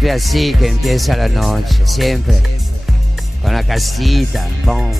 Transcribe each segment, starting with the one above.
siempre así que empieza la noche, siempre. Con la casita. Bom,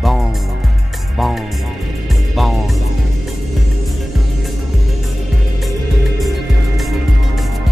bom, bom, bom.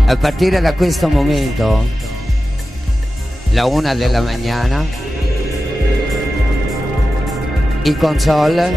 A partire da questo momento, la una della mañana, in console,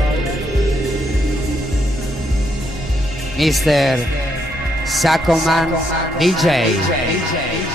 Mr. Sacoman DJ. In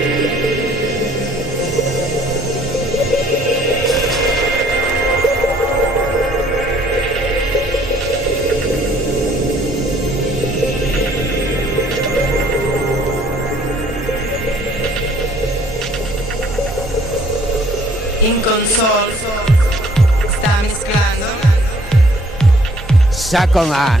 Sacoman.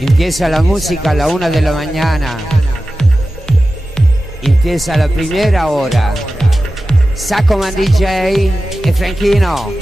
Empieza la música a la una de la mañana. Empieza la primera hora. Sacoman DJ e Franchino.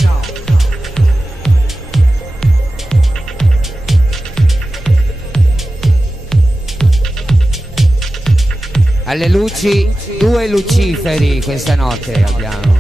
Alle luci, due luciferi questa notte abbiamo.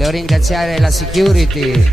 Volevo ringraziare la security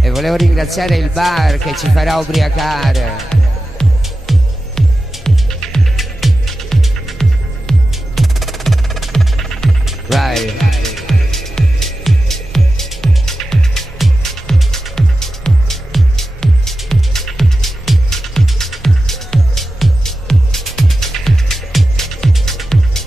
e volevo ringraziare il bar che ci farà ubriacare.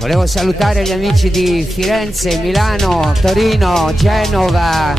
Volevo salutare gli amici di Firenze, Milano, Torino, Genova,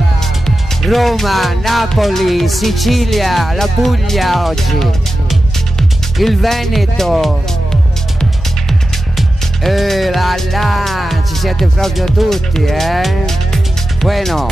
Roma, Napoli, Sicilia, la Puglia oggi, il Veneto. Eh là là, ci siete proprio tutti, eh? Bueno,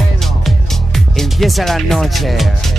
empieza la noche.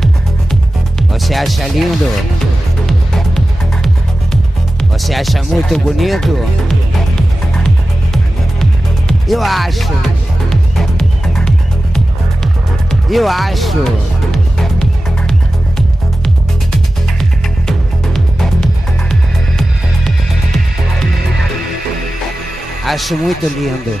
Acho muito lindo.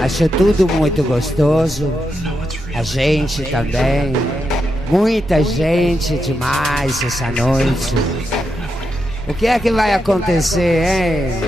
Acho tudo muito gostoso. A gente também. Muita gente demais essa noite. O que é que vai acontecer, hein?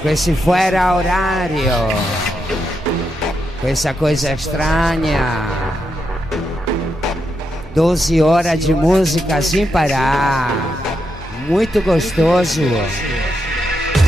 Com esse fora horário. Com essa coisa estranha. 12 horas de música sem parar. Muito gostoso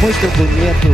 muito bonito.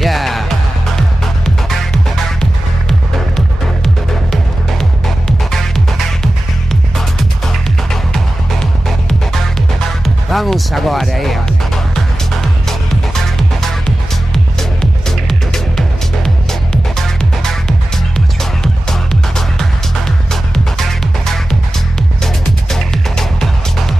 Yeah. Vamos agora aí. Allora,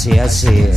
se hace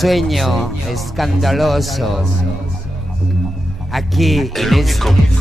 sueño escandaloso. Aquí el único este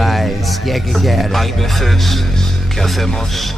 Hay veces que hacemos,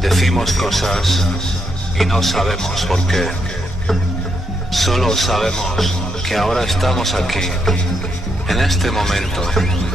decimos cosas y no sabemos por qué. Solo sabemos que ahora estamos aquí, en este momento,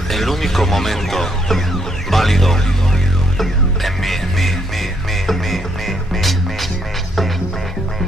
el único momento válido en.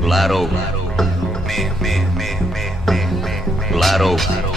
Claro. Claro.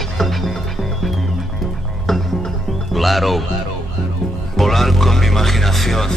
Volar con mi imaginación.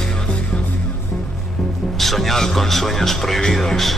Soñar con sueños prohibidos.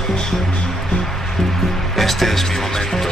Este es mi momento.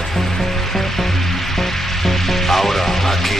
Ahora, aquí.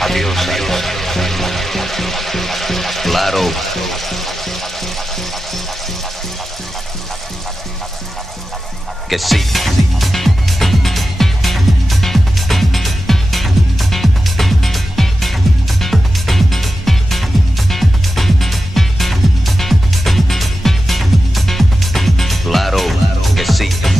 Adiós, adiós. Claro. Que sí.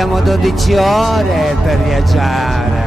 Abbiamo 12 ore per viaggiare.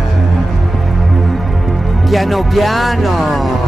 Piano piano.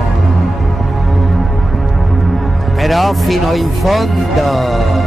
Però fino in fondo.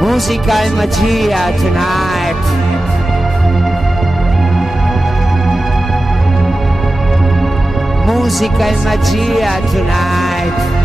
Musica e magia tonight. Musica e magia tonight.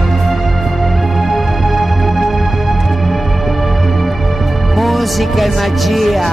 Musica e magia.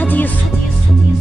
Adios. Adios.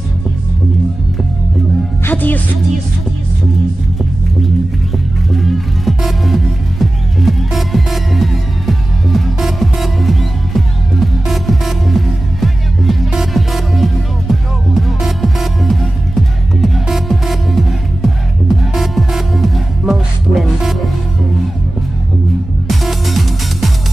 Adios.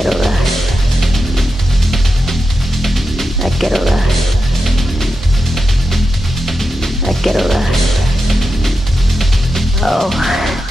I get a rush. I get a rush. I get a rush. Oh.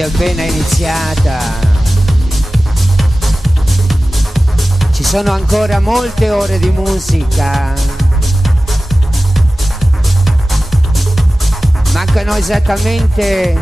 È appena iniziata. Ci sono ancora molte ore di musica. Mancano esattamente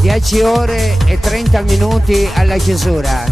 10 ore e 30 minuti alla chiusura.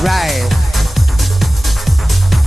Right.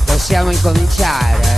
Possiamo incominciare.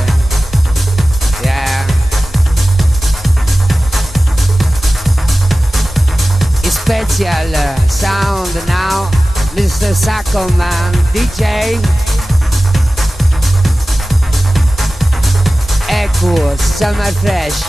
Special uh, sound now, Mr. Sacco Man, DJ. Echo, Summer Fresh.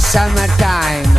Summertime.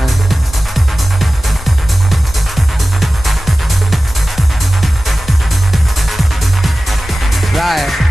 Right.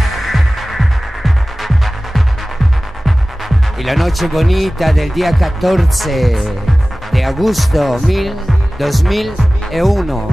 La noche bonita del día 14 de agosto 2001.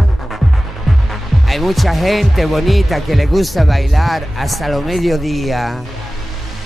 Hay mucha gente bonita que le gusta bailar hasta lo mediodía.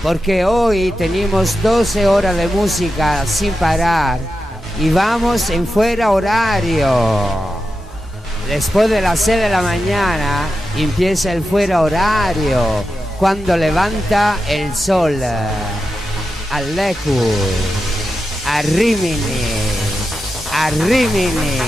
Porque hoy tenemos 12 horas de música sin parar y vamos en fuera horario. Después de las 6 de la mañana empieza el fuera horario, cuando levanta el sol. A Lecu, a Rimini, a Rimini,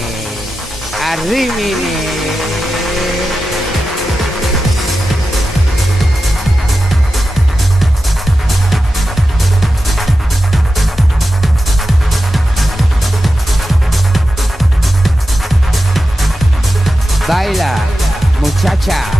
a Rimini. Baila, muchacha.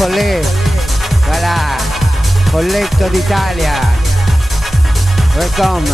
Follè, voilà, Folletto d'Italia. Welcome.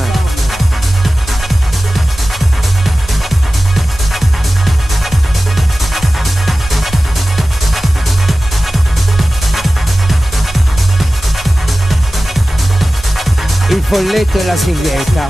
il folletto e la sigletta.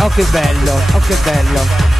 Oh che bello, oh che bello.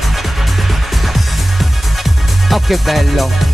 Oh che bello.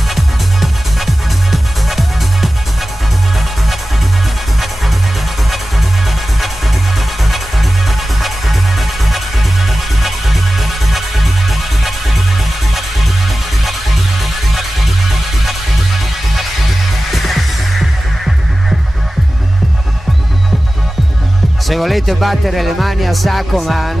Se volete battere le mani a sacco, man,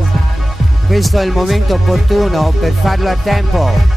questo è il momento opportuno per farlo a tempo.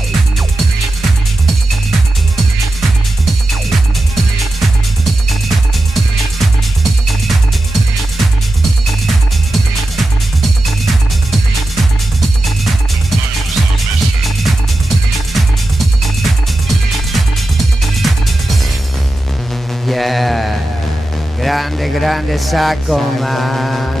Sacco, man.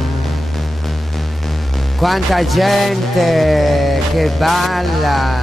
Quanta gente che balla,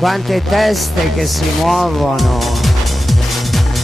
quante teste che si muovono.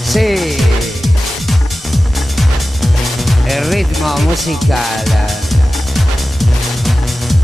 Sì, il ritmo musicale.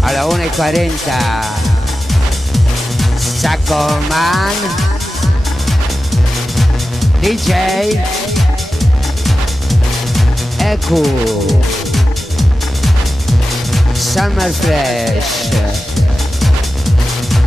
Alla 1.40, Sacco Man. DJ Ecco. Summer Fresh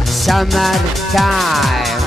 Summer Time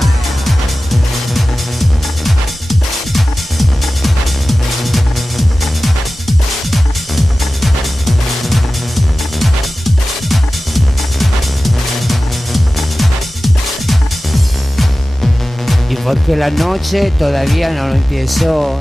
Y porque la noche todavía no empezó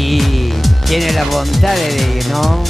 y tiene la bondad de ¿no?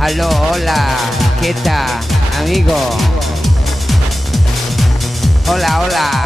Aló, hola, ¿qué tal, amigo? Hola, hola.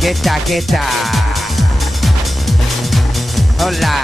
¿Qué tal, qué tal? Hola.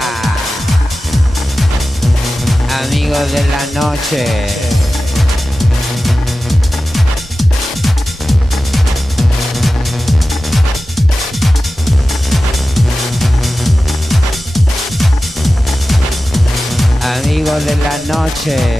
Amigos de la noche. Amigos de la noche.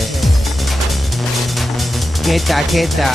¿Qué qué tal?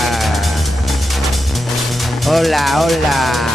Hola, hola.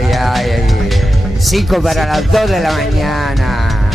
Ay, ay, ay, ay. 5 para las 2 de la mañana.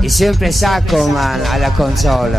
Y sempre Saccoman alla console.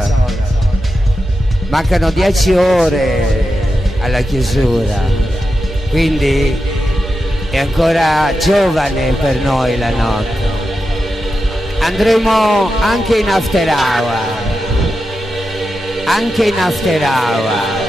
Mancano 10 ore alla chiusura. Quindi è ancora giovane per noi la notte. Andremo anche in after hour. Anche in after hour.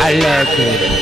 Allegri.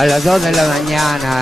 Alla donna della mañana.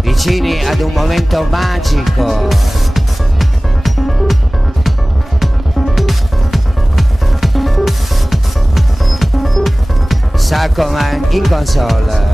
Vicini ad un momento magico. Saccoman in console.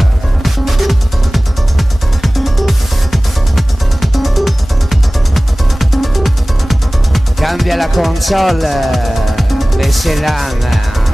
Cambia la console. Besselam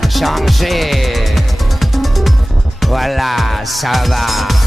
changer o a.